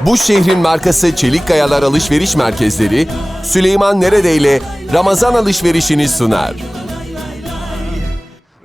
Bu şehrin markası Çelik Kayalar Alışveriş Merkezleri, Süleyman Neredeyle Ramazan alışverişini sunar.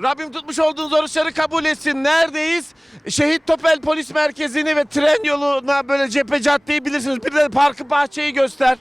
Rabbim tutmuş olduğunuz oruçları kabul etsin. Neredeyiz? Şehit Topel Polis Merkezi'ni ve tren yoluna böyle cephe caddeyi bilirsiniz. Bir de parkı bahçeyi göster.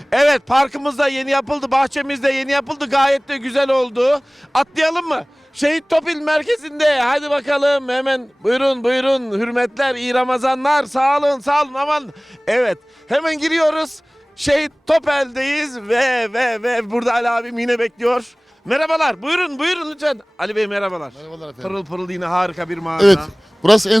Evet parkımız da yeni yapıldı. Bahçemiz de yeni yapıldı. Gayet de güzel oldu. Atlayalım mı? Şehit Topel Merkezi'nde. Hadi bakalım hemen buyurun buyurun. Hürmetler, iyi Ramazanlar. Sağ olun sağ olun aman. Evet hemen giriyoruz. Şehit Topel'deyiz ve ve ve burada Ali abim yine bekliyor. Merhabalar. Buyurun buyurun lütfen. Ali Bey merhabalar. Merhabalar efendim. Pırıl pırıl yine harika bir mağaza. Evet. Burası en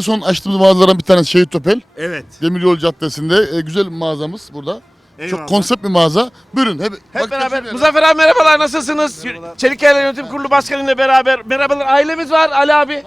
son açtığımız mağazalardan bir tanesi Şehit Topel. Evet. Demiryolu Caddesi'nde. E, güzel bir mağazamız burada. Eyvallah. Çok konsept bir mağaza. Buyurun. Hep, Hep bak- beraber. bak- Muzaffer abi merhabalar nasılsınız? Çelik Yayla Yönetim Kurulu Başkanı ile beraber. Merhabalar ailemiz var Ali abi.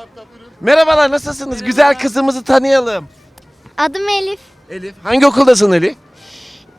Merhabalar nasılsınız? Güzel kızımızı tanıyalım. Adım Elif. Elif. Hangi okuldasın Elif?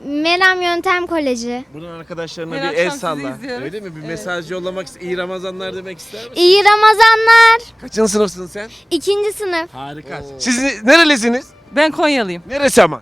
Meram Yöntem Koleji. Bunun arkadaşlarına Her bir el akşam sizi salla. izliyoruz. Öyle mi? Bir mesaj yollamak iyi Ramazanlar demek ister misin? İyi Ramazanlar. Kaçıncı sınıfsın sen? İkinci sınıf. Harika. Siz nerelisiniz? Ben Konyalıyım. Neresi ama?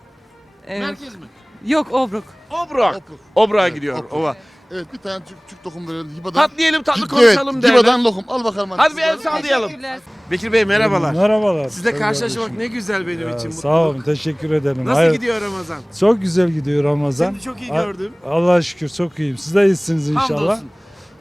Evet. Merkez mi? Yok Obruk. Obra. Obruk. Obra gidiyor. Obruk. Ova. Evet bir tane Türk, Türk lokum verelim. Hiba'dan. Tatlı yiyelim tatlı Evet, konuşalım derler. Hiba'dan lokum. Al bakalım. Hadi bir el sallayalım. Teşekkürler. Bekir Bey merhabalar. Merhabalar. Sizle Sayın karşılaşmak kardeşim. ne güzel benim Ya, için. Sağ olun, teşekkür ederim. Nasıl Hayır, gidiyor Ramazan? Çok güzel gidiyor Ramazan. Seni çok iyi A- gördüm. Allah'a şükür çok iyiyim. Siz de iyisiniz inşallah. Hamdolsun.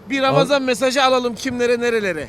Bir Ramazan mesajı alalım kimlere nerelere.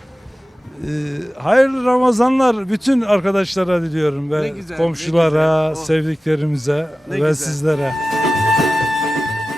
Ee, hayırlı Ramazanlar bütün arkadaşlara diliyorum Ne ve güzel, ne komşulara, güzel. Oh. sevdiklerimize Ne ve güzel. sizlere.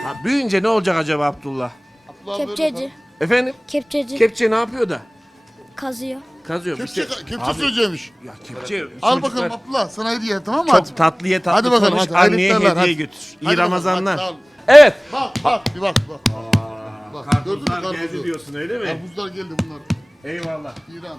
Ha, büyüyünce ne olacak acaba Abdullah? Kepçeci. Efendim? Kepçeci. Kepçe ne yapıyor da? Kazıyor. Kazıyor. Kepçe, İşte- kepçe Abi, söyleyeceğimiş. Ya kepçe. Al çocuklar bakalım Abdullah sana hediye tamam mı? Çok Hadi. tatlıya tatlı Hadi bakalım, konuş. hadi, hayırlı anneye iftarlar, hediye hadi. götür. İyi Hadi bakalım, Ramazanlar. hadi. Evet. Bak bak bir bak bak. Bak gördün mü Karpuzlar geldi karpuzu? diyorsun öyle mi? Karpuzlar geldi bunlar. Eyvallah. İran.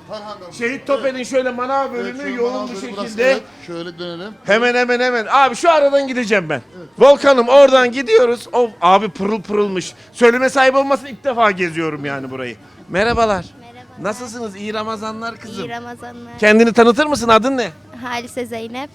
Şehit Topel'in şöyle manav bölümü şöyle yoğun bir burası, şekilde. evet. Şöyle dönelim. Hemen hemen hemen. Abi şu aradan gideceğim ben. Volkanım oradan gidiyoruz. O abi pırıl pırılmış. Söyleme sahibi olmasın ilk defa geziyorum yani burayı. Merhabalar. Merhaba. Nasılsınız? İyi Ramazanlar kızım. İyi Ramazanlar. Kendini tanıtır mısın? Adın ne? Halise Zeynep.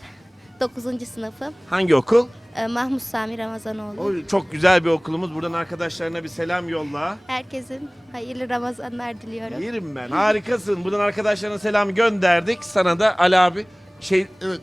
9. sınıfım. Hangi okul? Ee, Mahmut Sami Ramazanoğlu. Oy, çok güzel bir okulumuz. Buradan arkadaşlarına bir selam yolla. Herkesin hayırlı Ramazanlar diliyorum. Yerim ben. Harikasın. Buradan arkadaşlarına selam gönderdik. Sana da Ali abi şey Evet.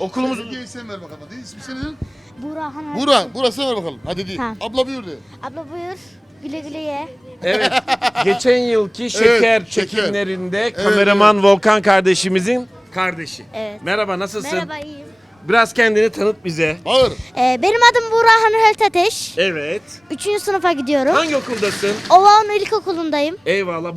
Okulumuz- Hediyeyi sen ver bakalım. Hadi ismi senin? Burhan Bura. Bura sen ver bakalım. Hadi değil. Tamam. Abla buyur de. Abla buyur. Güle güle ye. evet geçen yılki şeker şeker. çekimlerinde kameraman Volkan kardeşimizin kardeşi. Evet. Merhaba nasılsın? Merhaba iyiyim. Biraz kendini tanıt bize. Bağır. Ee, benim adım Burhan Hölt Ateş. Evet. 3. sınıfa gidiyorum. Hangi okuldasın? Ovağın İlkokulu'ndayım. Eyvallah.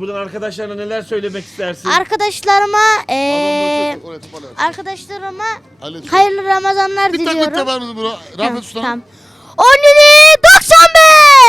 Buradan arkadaşlarına neler söylemek istersin? Arkadaşlarıma ee, arkadaşlarıma hayırlı Ramazanlar Bir diliyorum. taklit var mı bura? Rafet Usta. Tamam.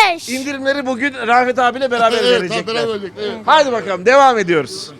17.95 İndirimleri bugün Rafet abiyle beraber Evet, verecekler. tabii, beraber verecek, evet. Hadi bakalım devam ediyoruz.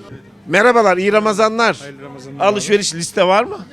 Merhabalar, iyi Ramazanlar. Alışveriş liste var mı?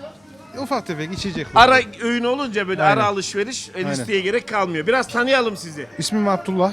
Ufak tefek içecek. Ara öğün olunca böyle Aynen. ara alışveriş e, listeye gerek kalmıyor. Biraz tanıyalım sizi. İsmim Abdullah.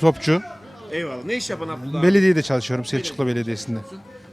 Topçu. Eyvallah. Ne iş yapan Abdullah? Belediyede çalışıyorum. Selçuklu Belediyesi'nde.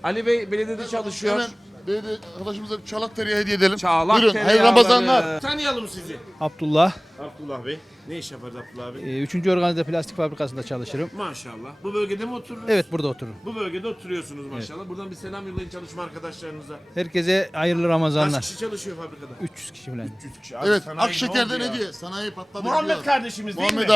Ali Bey belediyede çalışıyor. Hemen belediye arkadaşımıza bir çalak teriye hediye edelim. Çağlak Buyurun. Hayırlı Ramazanlar. Tanıyalım sizi. Abdullah. Abdullah Bey. Ne iş yaparız Abdullah Bey? e, Üçüncü organize plastik fabrikasında çalışırım. Maşallah. Bu bölgede mi otururuz? Evet burada otururum. Bu bölgede oturuyorsunuz maşallah. Buradan bir selam yollayın çalışma arkadaşlarınıza. Herkese hayırlı Kaç Ramazanlar. kişi çalışıyor fabrikada? 300 kişi falan. 300 kişi. Abi Evet. sanayi ne Akşeker'den oldu ya? hediye. Sanayi patladı. Muhammed diyor. kardeşimiz değil Muhammed mi?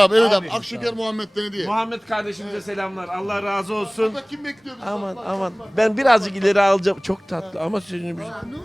abi evet abi. Akşeker Muhammed'den hediye. Muhammed kardeşimize selamlar. Allah razı olsun. Burada kim bekliyor bizi? Aman aman. Ben birazcık ileri alacağım. Çok tatlı ama sözünü bir...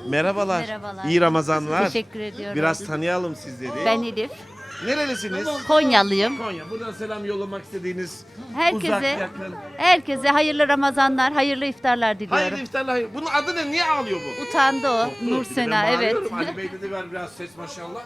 Merhabalar. Merhabalar. İyi Ramazanlar. Teşekkür ediyorum. Biraz tanıyalım sizleri. Ben Elif. Nerelisiniz? Konyalıyım. Konya. Buradan selam yollamak istediğiniz uzak Herkese yakın. herkese hayırlı Ramazanlar, hayırlı iftarlar diliyorum. Hayırlı iftarlar. hayır. Bunun adı ne? Niye ağlıyor bu? Utandı o. Korktu. Nur Bir de Sena ben evet. bağırıyorum. Ali Bey'de de var biraz ses maşallah.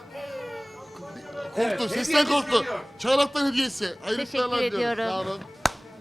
Korktu. Evet, Sesten korktu. geliyor. Çağlak'tan hediyesi. Hayırlı Teşekkür iftarlar diliyorum. ediyorum. Sağ olun.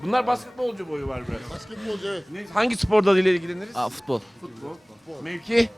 Bunlar basketbolcu boyu var biraz. Basketbolcu evet. Ne- Hangi spor dalıyla ilgileniriz? Aa, futbol. Futbol. Mevki?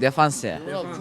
Defans ya.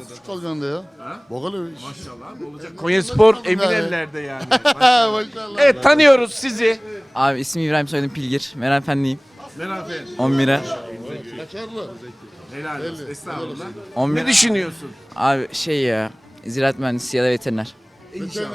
Küçük kalacaksın da ya. Bakalım. Maşallah. Olacak. Konya Spor emin Yani. ellerde yani. Maşallah. evet tanıyoruz sizi. Abi ismim İbrahim soyadım Pilgir. Meral Fenliyim. Merak 11'e. Kaçarlı. Helal olsun. Estağfurullah. 11. Ne düşünüyorsun? Abi şey ya. Ziraat mühendisi ya da veteriner. İnşallah.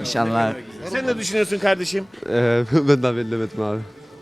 İnşallah. Sen ne düşünüyorsun kardeşim? ben daha belirlemedim abi.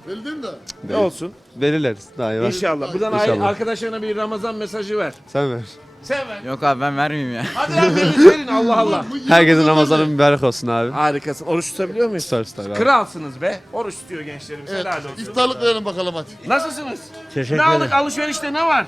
Bildin de. Ne olsun? Verirler daha iyi. İnşallah. Buradan İnşallah. arkadaşlarına bir Ramazan mesajı ver. Sen ver. Sen ver. Yok abi ben vermeyeyim ya. Hadi lan verin verin Allah Allah. Herkesin Ramazan'ı mübarek olsun abi. Harikasın. Oruç tutabiliyor muyuz? Tutar tutar abi. Kralsınız be. Oruç tutuyor gençlerimiz. Evet. Helal olsun. İftarlık verelim bakalım hadi. Nasılsınız? Teşekkür Ne aldık alışverişte ne var?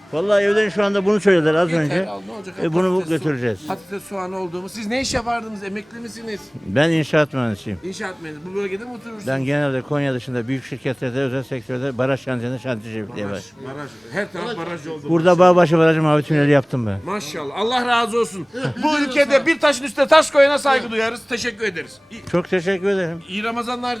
Vallahi evden şu anda bunu söylediler az Yeter, al, ne olacak? E, bunu Patates, su- götüreceğiz. Patates soğan olduğumu. Siz ne iş yapardınız? Emekli misiniz? Ben inşaat mühendisiyim. İnşaat mühendisi. Bu bölgede mi oturursunuz? Ben genelde Konya dışında büyük şirketlerde, özel sektörde baraj şantiyinde şantiye var. Baraj, baraj. Her taraf baraj oldu. Burada Bağbaşı Barajı Mavi Tüneli yaptım ben. Maşallah. Allah razı olsun. Bu ülkede bir taşın üstüne taş koyana saygı duyarız. Teşekkür ederiz. İyi, Çok teşekkür ederim. iyi Ramazanlar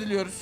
diliyoruz.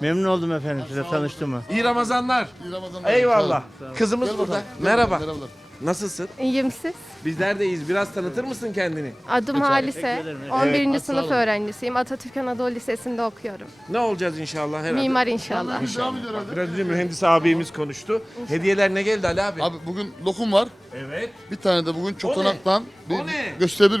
Memnun oldum efendim size tanıştım mı? İyi Ramazanlar. İyi Ramazanlar. Eyvallah. Kızımız Gel burada. Merhaba. Merhabalar. Nasılsın? İyiyim siz? Bizler de iyiyiz. Biraz tanıtır mısın kendini? Adım Halise. 11. Evet, sınıf öğrencisiyim. Atatürk Anadolu Lisesi'nde okuyorum. Ne olacağız inşallah herhalde? Mimar inşallah. Hadi. Biraz önce mühendis abimiz konuştu. Hediyeler ne geldi Ali abi? Abi bugün lokum var. Evet. Bir tane de bugün çotanaktan bir O ne? gösterebilir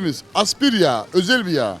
miyiz? Aspir yağı, özel bir yağ.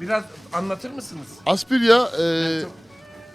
Biraz anlatır mısınız? Aspir yağı, e,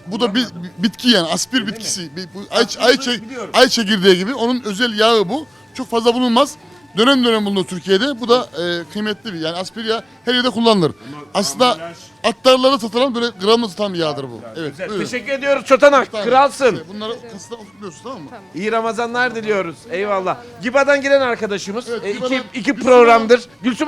bu da bir bitki yani aspir bitkisi. Bir- bu ay, ay, biliyorum. ay çekirdeği gibi. Onun özel yağı bu. Çok fazla bulunmaz. Dönem dönem bulunur Türkiye'de. Bu da e, kıymetli bir yani aspir yağı her yerde kullanılır. Aslında ambalaj- atlarlara satılan böyle gramla satılan bir yağdır bu. Evet. Güzel. buyurun. Teşekkür ediyoruz Çotanak. Tamam. Kralsın. E, Bunları kasada oturtuyorsun tamam mı? İyi Ramazanlar diliyoruz. Eyvallah. Giba'dan gelen arkadaşımız. Evet, E, Giba'dan- iki, iki Gülsüm programdır. Gülsüm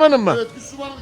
Hanım mı? Evet, Gülsüm Hanım,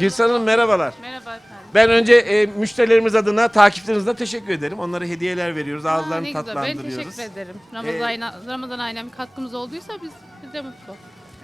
Gülsüm Hanım merhabalar. Merhaba. Ben önce e, müşterilerimiz adına, takipçilerinize teşekkür ederim. Onlara hediyeler veriyoruz, ağızlarını ne güzel. Ben tatlandırıyoruz. teşekkür ederim. Ramazan, ayına, Ramazan ayına bir katkımız olduysa biz, biz de mutlu.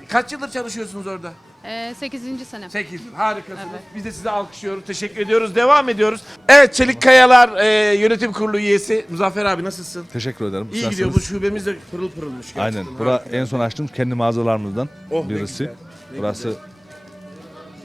Kaç yıldır çalışıyorsunuz orada? Ee, 8. sene. 8 yıl. Harikasınız. Biz de size alkışlıyoruz, teşekkür ediyoruz. Devam ediyoruz. Evet, Çelik Kayalar e, Yönetim Kurulu üyesi Muzaffer abi nasılsın? Teşekkür ederim. İyi gidiyor. Bu şubemiz de pırıl pırılmış. gerçekten. Aynen. Bura Harika. en son açtığım kendi mağazalarımızdan Oh, ne birisi. güzel, ne Burası güzel.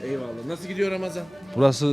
Eyvallah. Nasıl gidiyor Ramazan? burası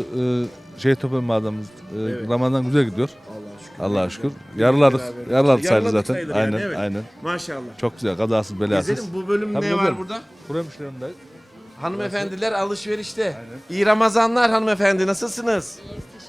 e, şey topu mağazamız. E, Evet. Ramazan güzel gidiyor. Allah'a şükür. Allah'a şükür. Yarıladık. Beraber. Yarıladık sayılır Yarıladık zaten. sayılır yani, aynen, evet. aynen. Maşallah. Çok güzel. Kazasız belasız. Gezelim bu bölüm Tabii ne var gezelim. burada? Buraya müşterilerinde. Hanımefendiler alışverişte. İyi Ramazanlar hanımefendi nasılsınız?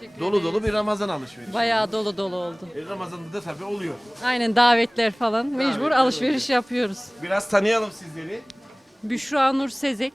Teşekkür Dolu dolu bir Ramazan alışverişi. Bayağı dolu dolu oldu. E, Ramazan'da da tabii oluyor. Aynen davetler falan. Mecbur Davetler alışveriş yapıyoruz. Biraz tanıyalım sizleri. Büşra Nur Sezek.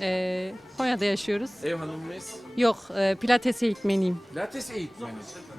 Ee, Konya'da yaşıyoruz. Ev hanımımız. Yok, e, pilates eğitmeniyim. Pilates eğitmeni.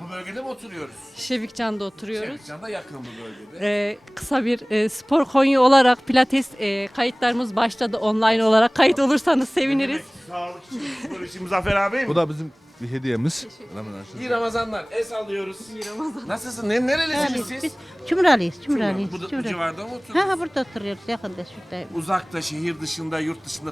Bu bölgede mi oturuyoruz? Şevikcan'da oturuyoruz. Şevkcan'da yakın bu bölgede. Ee, kısa bir e, spor Konya olarak pilates e, kayıtlarımız başladı online olarak. Kayıt olursanız seviniriz. Sağlık için, spor için Muzaffer abi mi? Bu da bizim bir hediyemiz. Ramazan. İyi Ramazanlar. Es alıyoruz. İyi Ramazan. Nasılsın? Ne, nerelisiniz siz? Cumhuralıyız, Bu, Cumhuralıyız. bu Cumhuralıyız. civarda mı Ha, oturuyorsunuz? ha burada oturuyoruz yakında şurada. Uzakta, şehir dışında, yurt dışında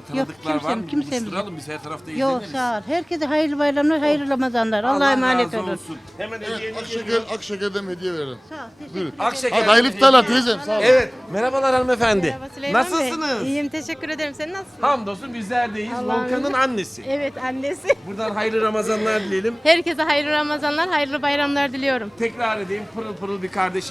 tanıdıklar kimse- var mı? kimse Buluşturalım biz her tarafta Yok izleniriz. sağ ol. Herkese hayırlı bayramlar, hayırlı Ramazanlar. Allah'a emanet razı olun. olsun. Hemen hediyeni Evet, geliyor. Akşeker, Akşeker'den hediye verelim. Sağ ol. teşekkür Buyurun. ederim. Akşeker. Hadi hayırlı iftarlar teyzem. Sağ olun. Evet. Merhabalar hanımefendi. Nasılsınız? İyiyim teşekkür ederim. Sen nasılsın? Hamdolsun bizlerdeyiz. Allah'ım. Volkan'ın annesi. Evet annesi. Buradan hayırlı Ramazanlar dileyelim. Herkese hayırlı Ramazanlar, hayırlı bayramlar diliyorum. Tekrar edeyim pırıl pırıl bir kardeş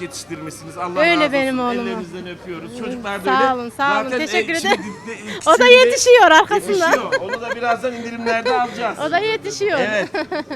yetiştirmişsiniz. Allah Öyle razı olsun. benim oğlum. Ellerinizden öpüyoruz. Çocuklar da Sağ öyle. olun, sağ olun. Zaten, e, Teşekkür şimdi ederim. O da ikisini de yetişiyor arkasında. Yetişiyor. Onu da birazdan indirimlerde alacağız. O da yetişiyor. Evet.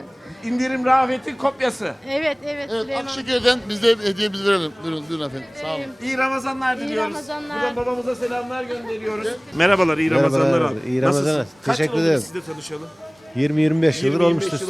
İndirim rafetin kopyası. Evet, evet. Evet Süleyman. Akşeker'den biz de hediyemizi verelim. Buyurun, buyurun efendim. Sağ olun. İyi Ramazanlar İyi diliyoruz. Ramazanlar. Buradan babamıza selamlar gönderiyoruz. Merhabalar, iyi Ramazanlar abi. iyi? Ramazanlar. Kaç Teşekkür yıl oldu ederim. Sizle tanışalım. 20-25 20-25 yıl olmuştur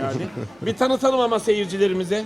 Yani. bir tanıtalım ama seyircilerimize.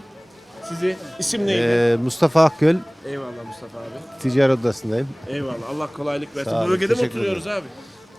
Sizi isim neydi? Ee, Mustafa Akgöl, Eyvallah Mustafa abi. ticaret odasındayım. Eyvallah. Allah kolaylık versin. Sağ olun, bölgede mi teşekkür oturuyoruz abi?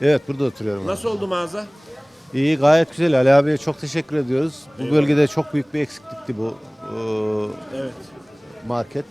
Evet burada oturuyorum. Nasıl oldu mağaza? İyi gayet güzel. Ali abiye çok teşekkür ediyoruz. Bu bölgede çok büyük bir eksiklikti bu e, Evet. market.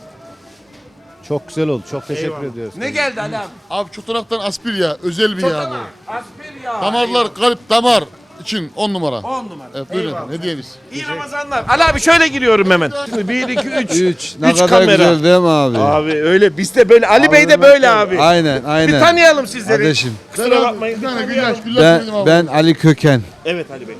Çok güzel oldu. Çok teşekkür Eyvallah. ediyoruz. Ne geldi Ali abi? Abi çotanaktan aspir yağı, özel bir Çotana. bu. Aspir ya. Damarlar, kalp, damar için 10 numara. 10 numara. Evet buyurun Eyvallah. efendim hediyemiz. İyi Ramazanlar. Ali abi şöyle giriyorum hemen. Şimdi 1, 2, 3. 3. Ne Üç kadar kamera. güzel değil mi abi? Abi öyle biz de böyle Ali Bey de böyle abi. Aynen aynen. Bir tanıyalım sizleri. Kardeşim. Kusura bakmayın. Bir tane güllaç, verelim abi. Ali Köken. Evet Ali Bey.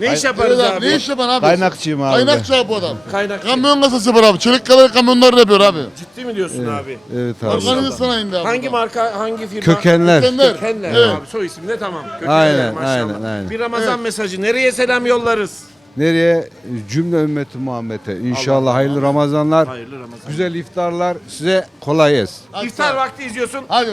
Ne iş yaparız Evet abi? Ne iş yapan abi? Kaynakçıyım abi. Kaynakçı abi bu adam. Kaynak. Kamyon kasası var abi. Çelik kamyonları yapıyor abi. Ciddi mi diyorsun abi? Evet Organize sanayinde abi. Hangi marka, hangi firma? Kökenler. Kökenler. Kökenler Evet. abi soy isim de tamam. Kökenler, Aynen, maşallah. aynen, aynen. Bir Ramazan mesajı nereye selam yollarız? Nereye? Cümle ümmeti Muhammed'e. İnşallah hayırlı Ramazanlar. Hayırlı Ramazan. Güzel iftarlar. Size kolay gelsin. İftar vakti izliyorsun. Hadi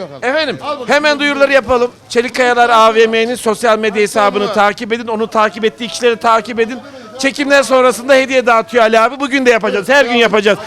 bakalım. Efendim Al bakalım. hemen duyuruları yapalım. Çelik Kayalar AVM'nin sosyal medya hesabını takip edin. Onu takip ettiği kişileri takip edin. Çekimler sonrasında hediye dağıtıyor Ali abi. Bugün de yapacağız. Her gün yapacağız.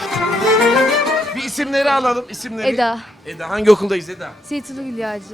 Bir isimleri alalım. isimleri. Eda. Eda hangi okuldayız Eda? Seyitulu Gülyacı.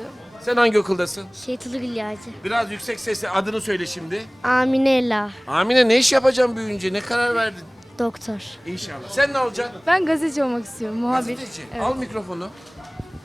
Sen hangi okuldasın? Şeytulu Gülyacı. Biraz yüksek sesle adını söyle şimdi. Amine Ela. Amine ne iş yapacağım büyüyünce? Ne karar verdin? Doktor. İnşallah. Sen ne olacaksın? Ben gazeteci olmak istiyorum. Muhabir. Gazeteci. Al mikrofonu.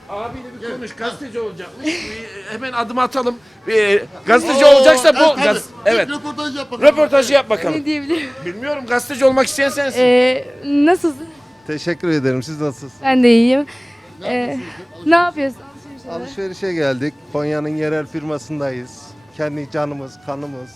Abiyle bir konuş. Gazeteci olacakmış. Bir, hemen adım atalım. Bir, gazeteci olacaksa bu. Gaz, evet. Röportaj yap bakalım. Röportajı yap bakalım. Ne diyebilirim? Bilmiyorum gazeteci olmak isteyen sensin. Ee, nasılsın? Teşekkür ederim. Siz nasılsınız? Ben de iyiyim. Ee, ne yapıyorsun? Alışverişe geldik. Konya'nın yerel firmasındayız. Kendi canımız, kanımız.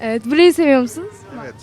Evet. Burayı seviyor musunuz? Evet.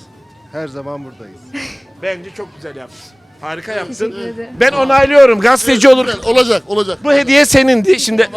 Her zaman buradayız. Bence çok güzel yaptın. Harika yaptın. Teşekkür ederim. Ben onaylıyorum. Gazeteci olur. Olacak, olacak. Bu hediye senindi. Şimdi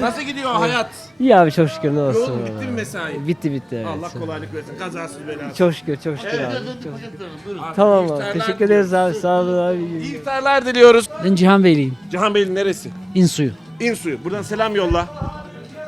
Nasıl gidiyor hayat? İyi abi çok şükür ne Yoğun bitti mi mesai? Bitti bitti Allah kolaylık versin. Kazasız belasız. Çok şükür çok şükür Evet. abi. Tamam abi. Teşekkür ederiz abi. Sağ olun abi. İyi iftarlar diliyoruz. Ben Cihan Beyliyim. Cihan Bey'in neresi? İnsuyu. İnsu'yu. Buradan selam yolla.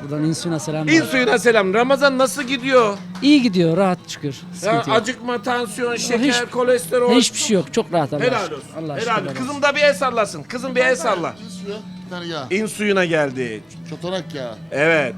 Buradan İnsu'na selam. İnsu'yuna selam. Ramazan nasıl gidiyor? İyi gidiyor rahat şükür. Ya acıkma, tansiyon, şeker, kolesterol. Hiçbir şey yok. Çok rahat Allah Helal olsun. Allah Helal olsun. Kızım da bir el sallasın. Kızım bir el salla. Suya bir tane yağ. İn suyuna geldi. Çotanak ya. Evet.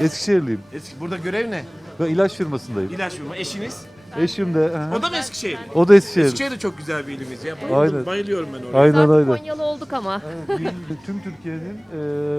Eskişehirliyim. Eski, burada görev ne? Ben ilaç firmasındayım. İlaç firma. Eşiniz? Eşim de. O da mı Eskişehirli? O da Eskişehir. Eskişehir de çok güzel bir ilimiz ya. Bayıldım, Aynen. Bayılıyorum ben oraya. Aynen aynen. Konyalı olduk ama. Tüm Türkiye'nin e,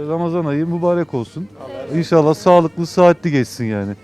Ramazan ayı mübarek olsun. İnşallah sağlıklı, saatli geçsin yani.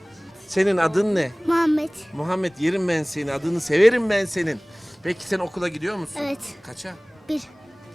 Senin adın ne? Muhammed. Muhammed yerim ben seni. Adını severim ben senin. Peki sen okula gidiyor musun? Evet. Kaça? Bir.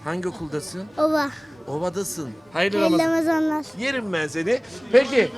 Hangi okuldasın? Ova. Ovadasın. Hayırlı Hayırlı Ramazan. Ramazanlar. Yerim ben seni. Peki.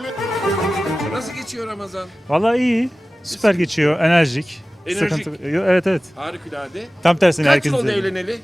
Nasıl geçiyor Ramazan? Vallahi iyi. Süper geçiyor. Enerjik. Enerjik. Sıkıntı- Evet evet. Harikulade. Tam tersine Kaç herkesin yıl oldu söylediği. evleneli?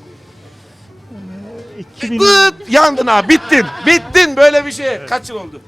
2000 Bıt! Yandın abi. Bittin. Bittin. Böyle bir şey. Kaç yıl oldu?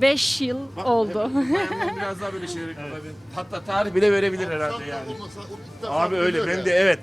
5 yıl oldu. Ben biraz daha böyle şeyleri Hatta tarih bile verebilir herhalde yani. Abi öyle ben de evet.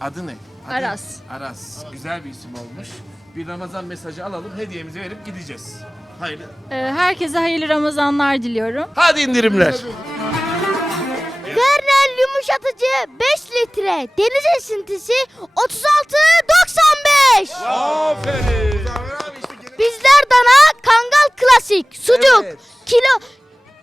Adı ne? Adı Aras. Aras. Güzel bir isim olmuş. Bir Ramazan mesajı alalım, hediyemizi verip gideceğiz. Hayırlı. herkese hayırlı Ramazanlar diliyorum. Hadi indirimler. Yumuşatıcı 5 litre. Deniz esintisi 36.95. Aferin. Bizler dana kangal klasik sucuk. Evet. Kilo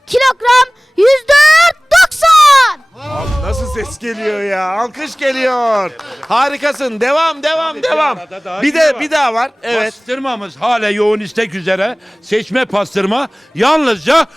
kilogram 104.90. Abi nasıl ses geliyor ya? Alkış geliyor. Harikasın. Devam, devam, devam. Bir de bir daha var. Evet. Pastırmamız hala yoğun istek üzere. Seçme pastırma yalnızca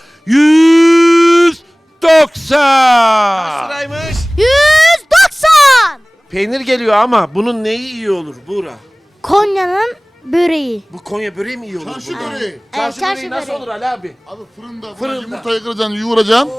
190. Sıraymış. 190. Peynir geliyor ama bunun neyi iyi olur Buğra? Konya'nın böreği. Bu Konya böreği mi iyi olur? Çarşı Buğra? böreği. Çarşı, çarşı böreği nasıl böreği. olur Ali abi? Abi fırında, Fırında. fırında. yumurtayı kıracaksın, yoğuracaksın.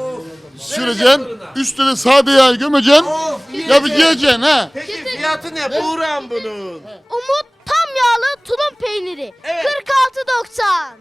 Süreceksin. fırına? Üstüne de sade yağ gömeceksin. Of, Ya bir yiyeceksin ha. Peki fiyatı ne Buğra'm bunun? Umut tam yağlı tulum peyniri. Evet.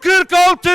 46.90. 46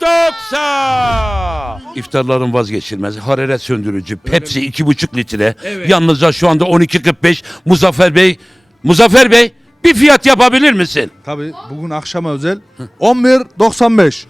90. İftarların vazgeçilmezi hararet söndürücü Pepsi 2,5 litre. Evet. Yalnızca şu anda 12.45 Muzaffer Bey. Muzaffer Bey bir fiyat yapabilir misin? Tabii bugün akşama özel 11.95.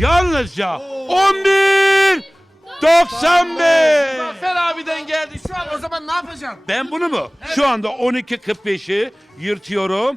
Yalnızca 11 95. Zafer abiden geldi. Şu an o zaman ne yapacaksın? Ben bunu mu? Şu anda 12.45'i yırtıyorum.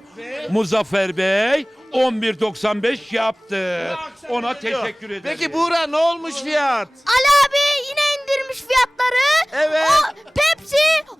Muzaffer Bey 11.95 yaptı. Ona teşekkür ederim. Peki Buğra ne olmuş fiyat? Ali abi yine indirmiş fiyatları. Evet. O Pepsi 11.95.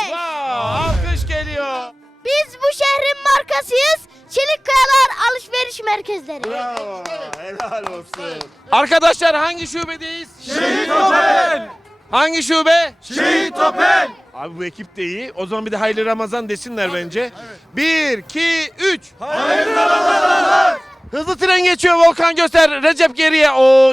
Wow, alkış geliyor. Biz bu şehrin markasıyız. Çelik Kayalar Alışveriş Merkezleri. Bravo, helal olsun. Arkadaşlar hangi şubedeyiz? Şehit Opel. Hangi şube? Şehit Opel. Abi bu ekip de iyi. O zaman bir de hayırlı Ramazan desinler bence. Bir, iki, üç. Hayırlı Ramazanlar. Hızlı tren geçiyor Volkan göster. Recep geriye. O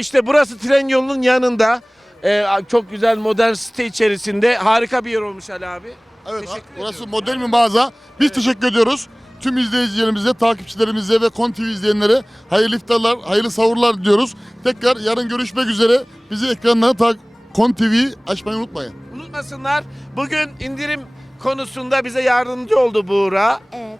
işte burası tren yolunun yanında. Ee, çok güzel modern site içerisinde. Harika bir yer olmuş Ali abi. Evet, Teşekkür burası modern bir mağaza. Biz teşekkür ediyoruz. Tüm izleyicilerimize, takipçilerimize ve Kon TV izleyenlere hayırlı iftarlar, hayırlı sahurlar diyoruz. Tekrar yarın görüşmek üzere. Bizi ekranlara ta Kon TV'yi açmayı unutmayın. Unutmasınlar. Bugün indirim konusunda bize yardımcı oldu Buğra. Evet.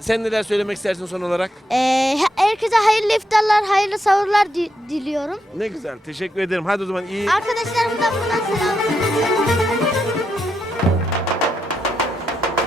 Sen neler söylemek istersin son olarak? Ee, herkese hayırlı iftarlar, hayırlı sahurlar di- diliyorum. Ne güzel. Teşekkür ederim. Hadi o zaman iyi. Arkadaşlarımdan buradan selam.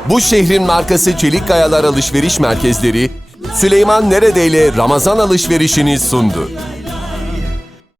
Bu şehrin markası Çelik Kayalar Alışveriş Merkezleri Süleyman Neredeyle Ramazan alışverişini sundu.